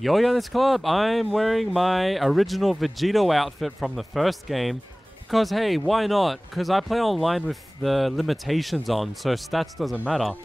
Yo Youngest Club, I'm wearing my original Vegito outfit from the first game. Because, hey, why not? Because I play online with the limitations on, so stats doesn't matter.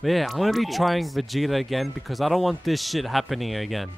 But yeah, I'm to be trying Vegeta again because I don't want this shit happening again.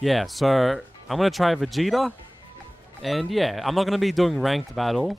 Yeah, so I'm going to try Vegeta. And yeah, I'm not going to be doing ranked battle.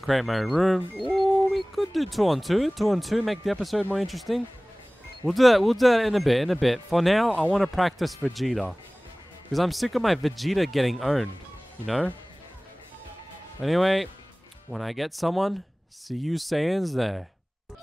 Create my own room. Ooh, we could do two on two. Two on two, make the episode more interesting. We'll do that. We'll do that in a bit. In a bit. For now, I want to practice Vegeta because I'm sick of my Vegeta getting owned. You know. Anyway, when I get someone, see you Saiyans there.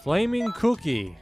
Flaming cookie.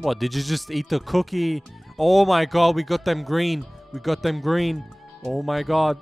What? Did you just eat the cookie? Oh my god, we got them green. We got them green. Oh my god.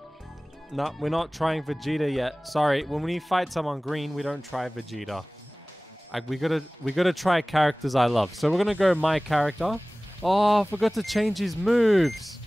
No, we're not trying Vegeta yet. Sorry, when we fight someone green, we don't try Vegeta. I, we gotta we gotta try characters I love. So we're gonna go my character. Oh, I forgot to change his moves.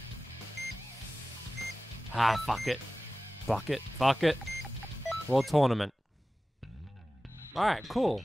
Ah, fuck it. Fuck it. Fuck it. World tournament. Alright, cool.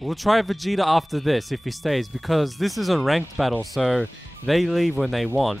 We'll try Vegeta after this if he stays because this is a ranked battle, so they leave when they want.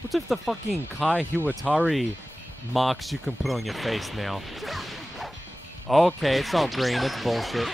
What if the fucking Kai Hiwatari marks you can put on your face now? Okay, it's not green, it's bullshit.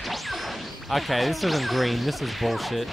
Okay, this isn't green, this is bullshit.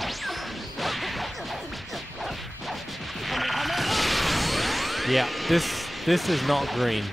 Yeah, this this is not green.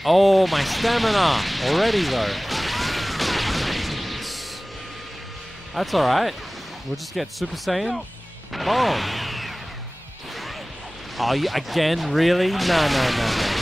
oh, my stamina already though. That's all right. We'll just get Super Saiyan. Boom. Oh, you, again? Really? No, no, no, no.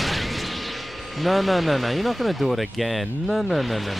No, no, no, no. You're not going to do it again. No, no, no, no, no.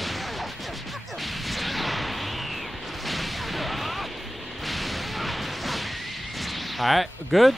Alright, good.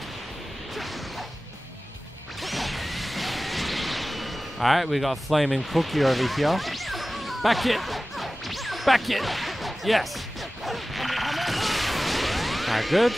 Alright, we got Flaming Cookie over here. Back it! Back it! Yes! Alright, good.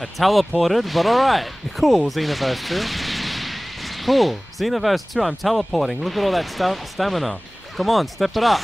I teleported, but alright. Cool, Xenoverse 2. Cool, Xenoverse 2, I'm teleporting. Look at all that sta stamina. Come on, step it up.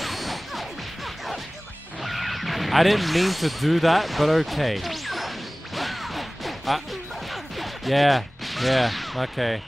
I didn't mean to do that, but okay. Uh, yeah, yeah, okay.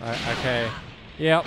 Okay. Yep.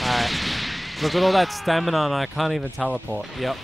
Alright. Look at all that stamina and I can't even teleport. Yep.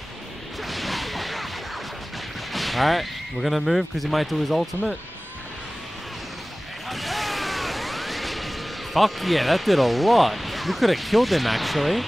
Alright, we're gonna move because he might do his ultimate. Fuck yeah, that did a lot. We could have killed him actually.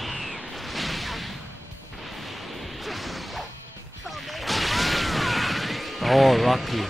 Oh, lucky.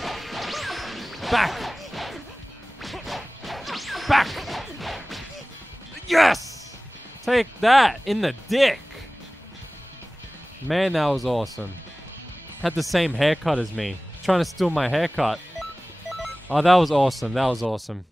Back! Back! Yes! Take that in the dick! Man, that was awesome. Had the same haircut as me. Trying to steal my haircut. Oh, that was awesome. That was awesome.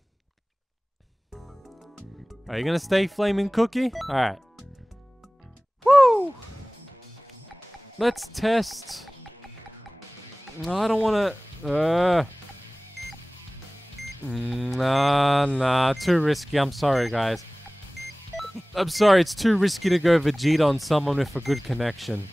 Are you gonna stay Flaming Cookie? Alright. Woo! Let's test... No, I don't want to... Uh, nah, nah. Too risky. I'm sorry, guys. I'm sorry. It's too risky to go Vegeta on someone with a good connection.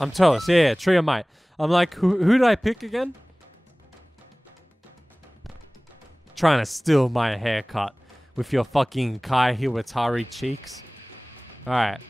I'm Turles. Yeah, yeah, Tree of Might. I'm like, who, who did I pick again? Trying to steal my haircut with your fucking Kai Hiwatari cheeks. Alright.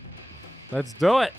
Let's do it.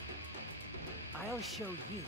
I'll show you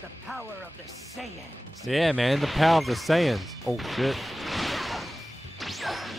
the power of the Saiyans. Yeah, man, the power of the Saiyans. Oh shit.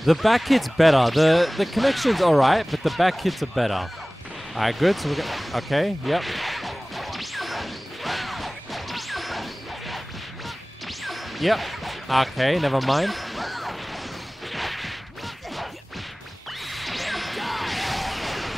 The back hit's better. The the connection's alright, but the back hits are better. Alright, good. So we got okay, yep. Yep. Okay, never mind.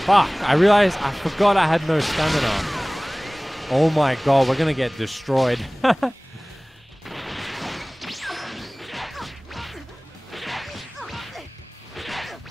Fuck, I realized I forgot I had no stamina. Oh my god, we're gonna get destroyed.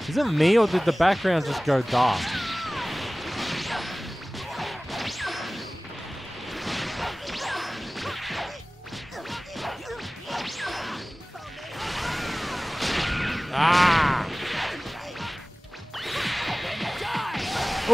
Is it me or did the background just go dark?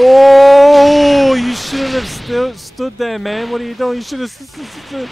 Oh, you shouldn't have stu stood there, man. What are you doing? You should have stood.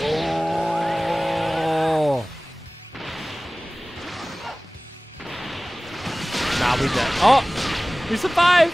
Oh. Nah, we dead. Oh, we survived.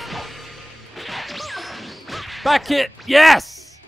Back hit. Yes.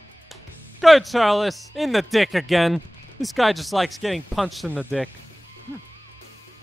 Go, Turles. In the dick again. This guy just likes getting punched in the dick.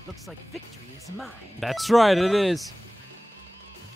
Looks like victory is mine. That's right, it is.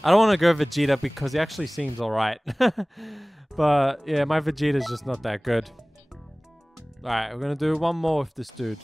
I don't want to go Vegeta because he actually seems alright. but yeah, my Vegeta's just not that good. Alright, we're gonna do one more with this dude.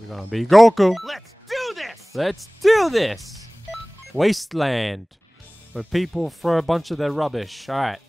We're gonna be Goku. Let's do this! Let's do this! Wasteland. Where people throw a bunch of their rubbish. Alright.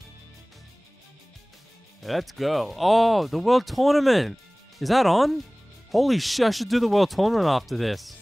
Let's go. Oh, the World Tournament. Is that on? Holy shit, I should do the World Tournament after this.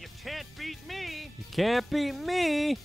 You can't beat me! You can't beat me.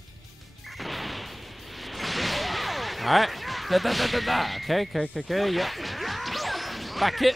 Alright. Da, da, da, da, da. Okay, okay, okay, okay, yeah. Back it.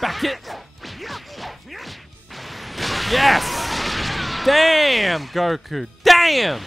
Back it. Yes! Damn, Goku. Damn!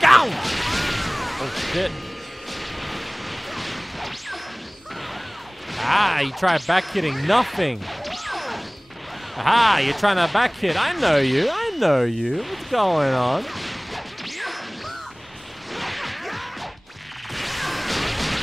Go! Oh, shit. Ah, you try back hitting nothing. Aha, you're trying to back hit. I know you. I know you. What's going on?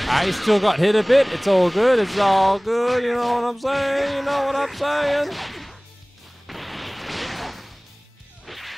I still got hit a bit. It's all good. It's all good. You know what I'm saying? You know what I'm saying?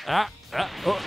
Ah, ah, oh.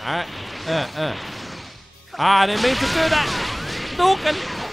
Alright. Uh, uh. Ah, I didn't mean to do that. Duken.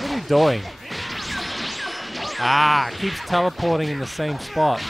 What are you doing? Ah, keeps teleporting in the same spot.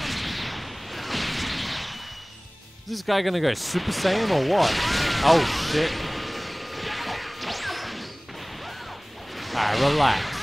Is this guy gonna go Super Saiyan or what? Oh shit. Alright, relax.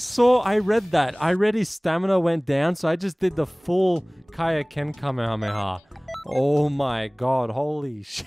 Saw, I read that. I read his stamina went down, so I just did the full Kaioken Kamehameha. Oh my god, holy shit.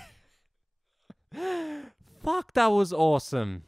Fuck, that was awesome.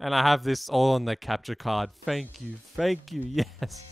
And I have this all on the capture card. Thank you, thank you, yes.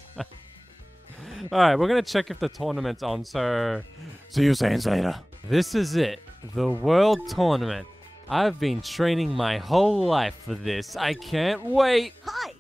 Alright, we're gonna check if the tournament's on, so see you Saiyans later. This is it. The World Tournament. I've been training my whole life for this. I can't wait. Hi.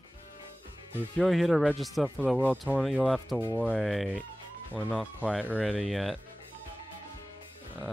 If you're here to register for the World Tournament, you'll have to wait. We're not quite ready yet. Uh,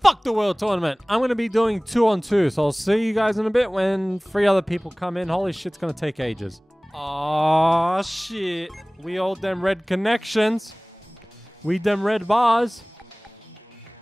fuck the World Tournament. I'm going to be doing two on two, so I'll see you guys in a bit when three other people come in. Holy shit, it's going to take ages. Aw, shit. We hold them red connections. We them red bars.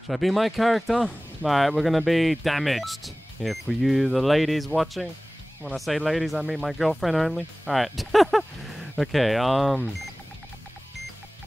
Should I be my character? Alright, we're gonna be damaged. Yeah, for you, the ladies watching. When I say ladies, I mean my girlfriend only. Alright. okay, um.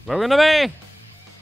Where we're gonna be?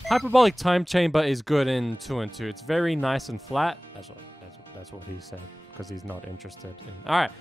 Hyperbolic time chamber is good in 2 and 2. It's very nice and flat. That's what, that's, what- that's what he said. Because he's not interested in. Alright.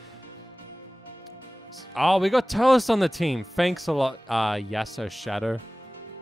Oh, we got Turles on the team. Thanks a lot, uh, Yaso Shadow.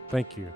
Thank you.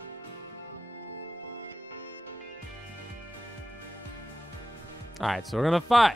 Alright, so we're gonna fight.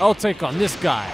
I'll take on this guy.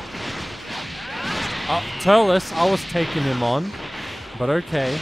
Uh, oh, Turles, I was taking him on. But okay.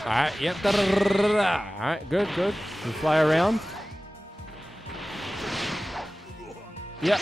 Alright, yep. Alright, good, good. We fly around. Yep.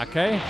Okay.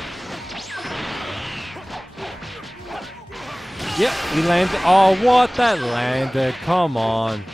Yep, we landed. Oh, what? That landed. Come on.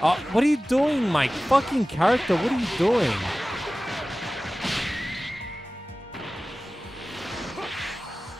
Oh, what are you doing, my fucking character? What are you doing?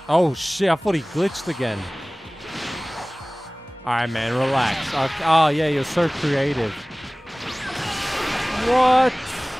Oh shit! I thought he glitched again. All right, man, relax. Okay. Oh yeah, you're so creative. What?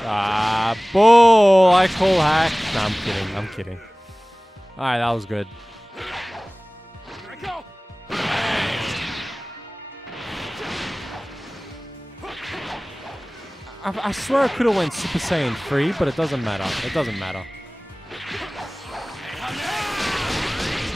Ah, bull! I call hack. No, I'm kidding. I'm kidding. All right, that was good. I, I swear I could have went Super Saiyan 3, but it doesn't matter. It doesn't matter.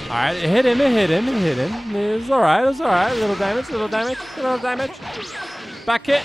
Alright, it hit him, it hit him, it hit him. It's alright, it's alright. Little damage, little damage, little damage. Back hit.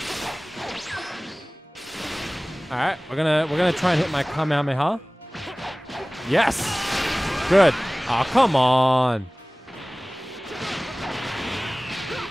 Alright, we're gonna we're gonna try and hit my Kamehameha. Yes! Good. Oh, come on.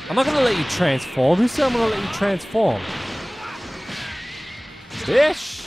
I'm not gonna let you transform. Who said I'm gonna let you transform? Fish.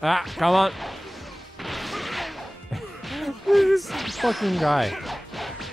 Ah, come on. this fucking guy.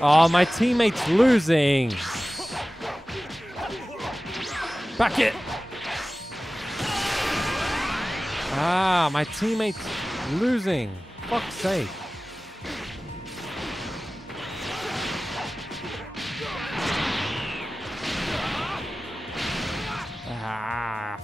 Oh, my teammate's losing. Back it. Ah, my teammate's losing. Fuck's sake.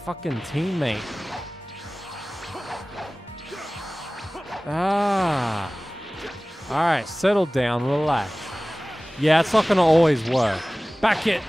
Fucking teammate. Ah. All right, settle down, relax. Yeah, it's not gonna always work. Back it.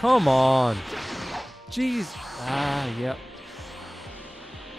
Come on. Jeez. Ah, yep.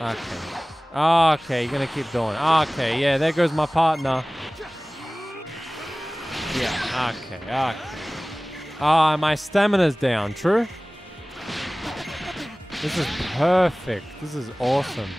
Okay. Okay, you're gonna keep doing. it. Okay, yeah, there goes my partner. Yeah, okay, okay. Ah, my stamina's down, true? This is perfect. This is awesome.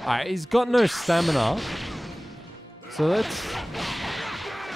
Alright, he's got no stamina. So let's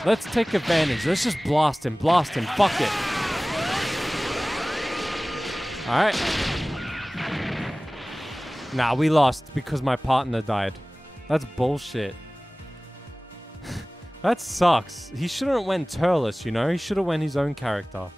let's take advantage. Let's just blast him, blast him, fuck it. Alright. Nah, we lost because my partner died. That's bullshit. that sucks. He shouldn't have went Turles, you know? He should have went his own character.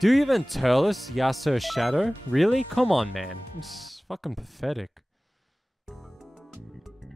Do you even Turles Yasuo Shadow? Really? Come on, man. It's fucking pathetic.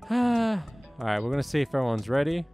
Alright, we're gonna see if everyone's ready.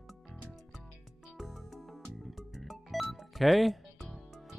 Okay.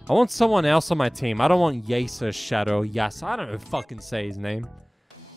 I want someone else on my team. I don't want Yasa Shadow. Yes, I don't know fucking say his name.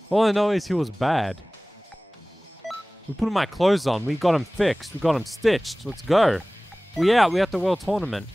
All I know is he was bad. We put my clothes on. We got him fixed. We got him stitched. Let's go. We out. We at the world tournament.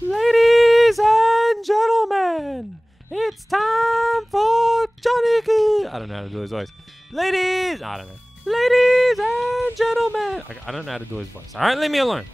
Ladies and gentlemen, it's time for Johnny. Key. I don't know how to do his voice. Ladies, I don't know. Ladies and gentlemen, I, I don't know how to do his voice. All right, leave me alone.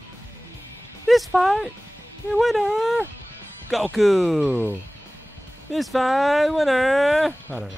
This fight, the winner, Goku. This fight, winner. I don't know.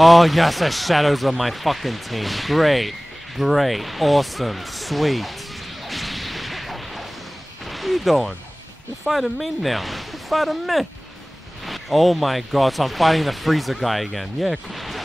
Oh, yes, the shadows of my fucking team. Great. Great. Awesome. Sweet. What are you doing? You're fighting me now. You're fighting me. Oh my god, so I'm fighting the Frieza guy again. Yeah,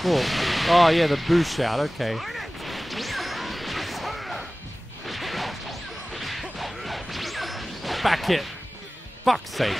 cool. Oh yeah, the boo shout. Okay. Back hit. Fuck's sake.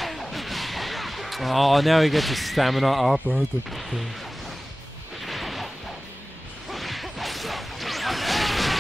Oh, now he gets his stamina up.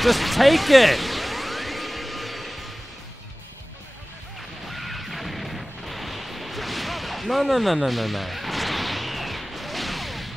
Just take it. No, no, no, no, no, no.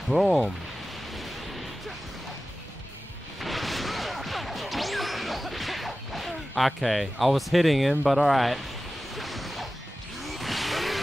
Boom. Okay, I was hitting him, but alright.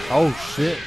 Oh shit.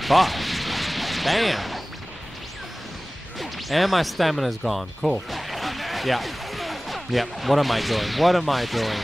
Fuck. Damn. And my stamina's gone. Cool. Yeah. Yep. What am I doing? What am I doing?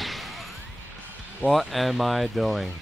What am I doing?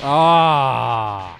Ah.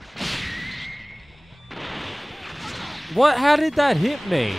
What? How did that hit me?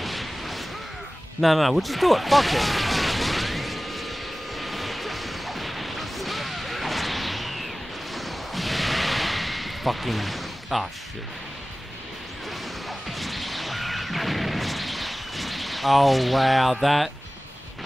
No, no, no. We'll just do it. Fuck it. Fucking Ah, shit. Oh, wow. That...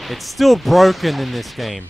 It's still broken in this game.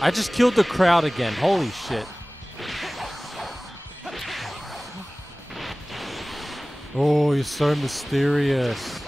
I just killed the crowd again. Holy shit. Oh, you're so mysterious.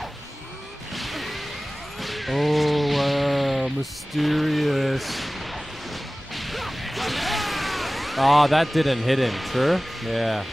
Oh, wow. Mysterious. Oh, that didn't hit him. True? Yeah.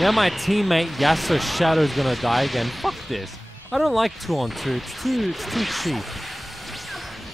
Now my teammate Yasuo Shadow's gonna die again. Fuck this. I don't like two on two. It's too it's too cheap.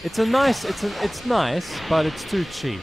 It's a nice it's a it's nice, but it's too cheap.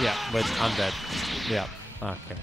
Yeah, but I'm dead. Yeah. Okay.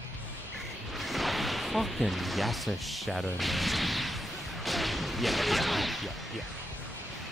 Fucking Yasuo Shadow man. Yeah, yeah, yeah, yeah.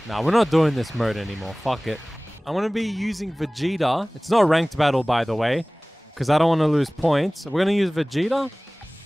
Nah, we're not doing this mode anymore. Fuck it. I'm gonna be using Vegeta. It's not a ranked battle, by the way, because I don't want to lose points. We're gonna use Vegeta,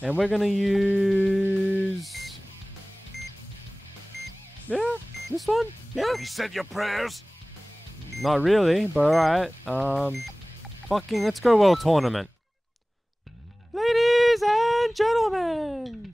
and we're gonna use. Yeah, this one. Yeah, Have you said your prayers? not really, but all right. Um, fucking, let's go world tournament. Ladies and gentlemen,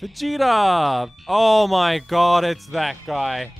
Vegeta. Oh my god, it's that guy.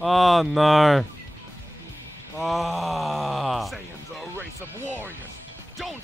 Oh no.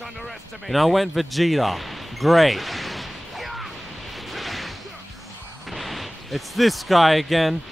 Underestimate And I went Vegeta. Great. It's this guy again.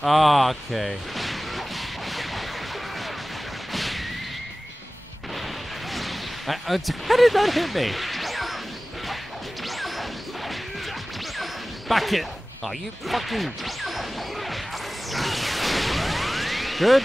Ah, okay. I, I, how did that hit me? Back it. Oh, you fucking. Good.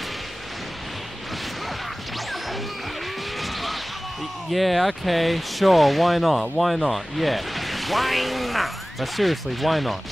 Yeah, okay, sure, why not? Why not? Yeah. Why not? But seriously, why not?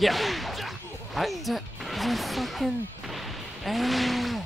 Yeah. I d- fucking eh.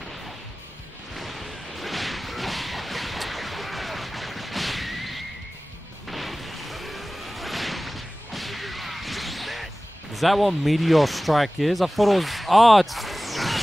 Is that what Meteor Strike is? I thought it was. Oh, it's.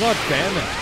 God damn it.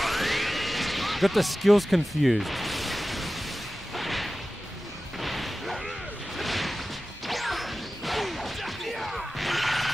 Got the skills confused.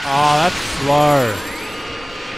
Oh, that's slow.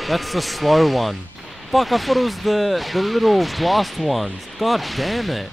That's the slow one. Fuck, I thought it was the, the little blast ones. God damn it.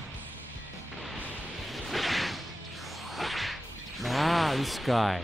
Ah, this guy.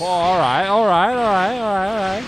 Oh, alright, alright, alright, alright, alright.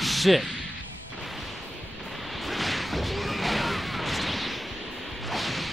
Shit.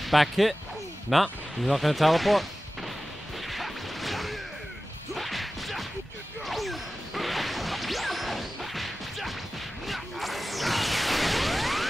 Back hit. Nah, he's not gonna teleport.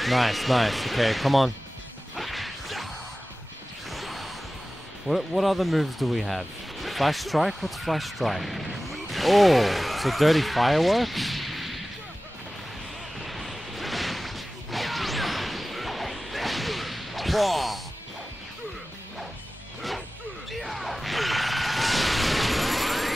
Nice, nice. Okay, come on. What what other moves do we have? Flash strike? What's flash strike? Oh, so dirty fireworks?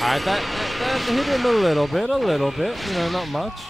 Alright, that, that, that hit him a little bit, a little bit. You know, not much.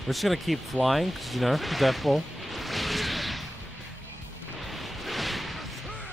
We're just gonna keep flying, because, you know, death ball.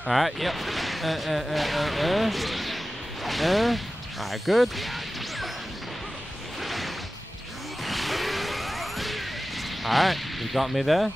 Alright, yep. Uh, uh, uh, uh, uh. Uh. Alright, good. Alright, you got me there.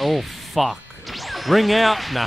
Oh, fuck. Ring out. Nah.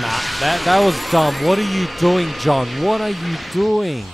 Nah, that, that was dumb. What are you doing, John? What are you doing?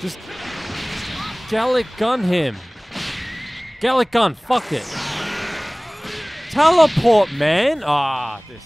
Just Galick gun him. Galick gun, fuck it. Teleport, man. Ah, this.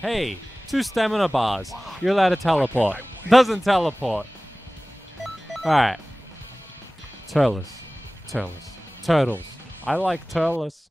Hey, two stamina bars. You're allowed to teleport. Doesn't teleport. Alright. Turles. Turles. Turtles. I like Turles.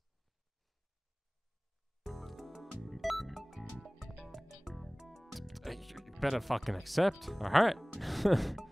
You better fucking accept. Alright.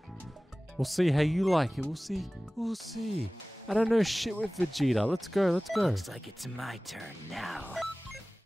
We'll see how you like it. We'll see. We'll see. I don't know shit with Vegeta. Let's go. Let's go. Looks like it's my turn now.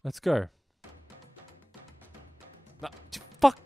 Let's go. No, fuck.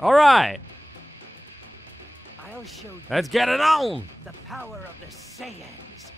All right. I'll show you Let's get it on. the power of the Saiyans.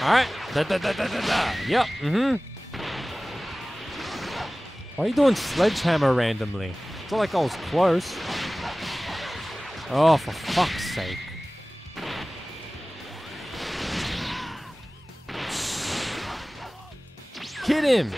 All right. Da, da, da, da, da, da. Yep. Mm-hmm. Why are you doing sledgehammer randomly? It's not like I was close. Oh, for fuck's sake. Hit him.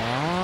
Ah.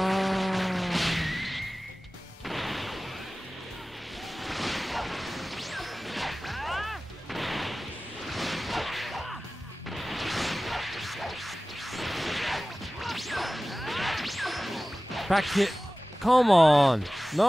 Back hit. Come on. No,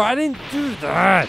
I didn't do that.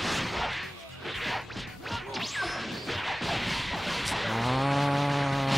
Ah.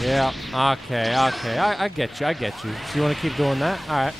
Yeah, okay, okay. I, I get you, I get you. So you want to keep doing that? All right.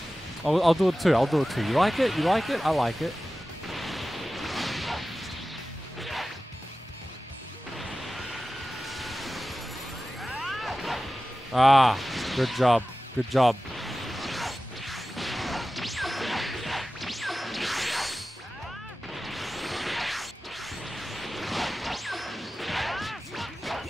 I'll, I'll do it too. I'll do it too. You like it? You like it? I like it. Ah, good job. Good job.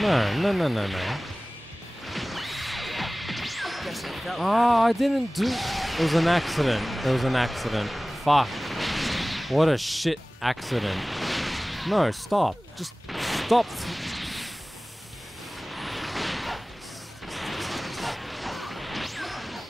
No, no, no, no, no. Oh, I didn't do. It was an accident. It was an accident. Fuck. What a shit accident. No, stop. Just stop.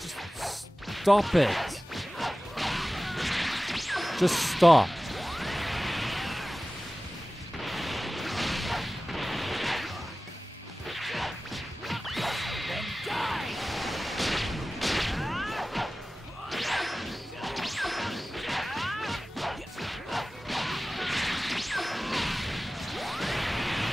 Just stop it. Just stop.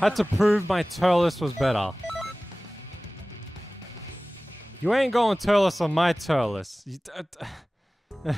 Had to prove my Turles was better. You ain't going Turles on my Turles. D-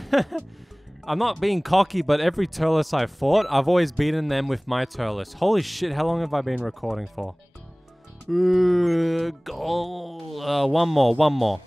I'm not being cocky, but every Turles I fought, I've always beaten them with my Turles. Holy shit, how long have I been recording for? Uh, goal. Uh, one more, one more.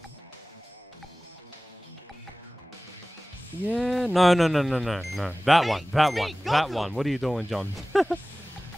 Yeah, no, no, no, no, no, no. That one, that one, that one. What are you doing, John?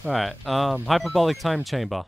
All right, um, hyperbolic time chamber.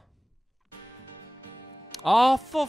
Oh, for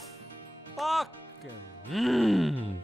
fucking. Mm.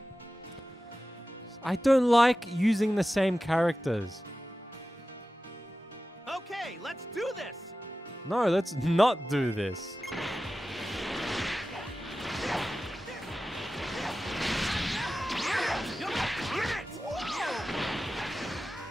I don't like using the same characters. Okay, let's do this. No, let's not do this.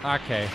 Okay.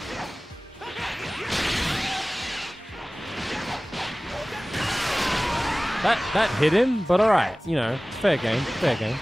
That that hit him, but all right, you know, fair game, fair game,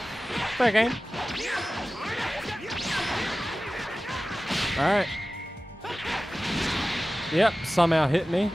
fair game. All right. Yep, somehow hit me.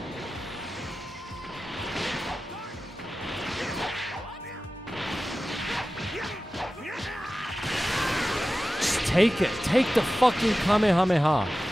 Just take it. Take the fucking Kamehameha.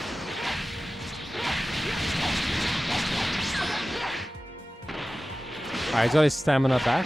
Alright, he's got his stamina back.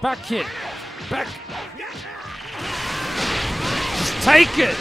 Back kick. Back. Just take it.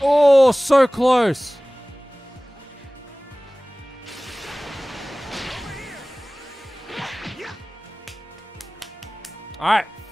Oh, so close.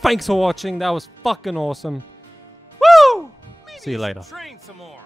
Thanks for watching. That was fucking awesome. Woo! See you later. Train some more.